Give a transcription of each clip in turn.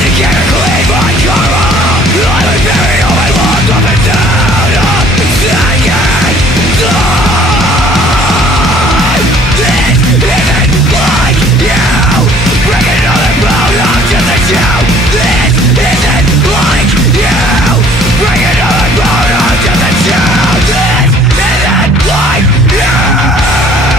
Dedicated a leave my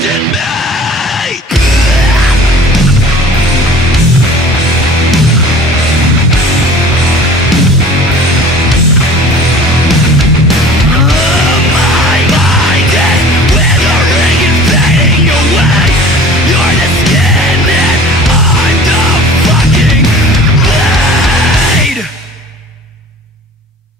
didn't matter.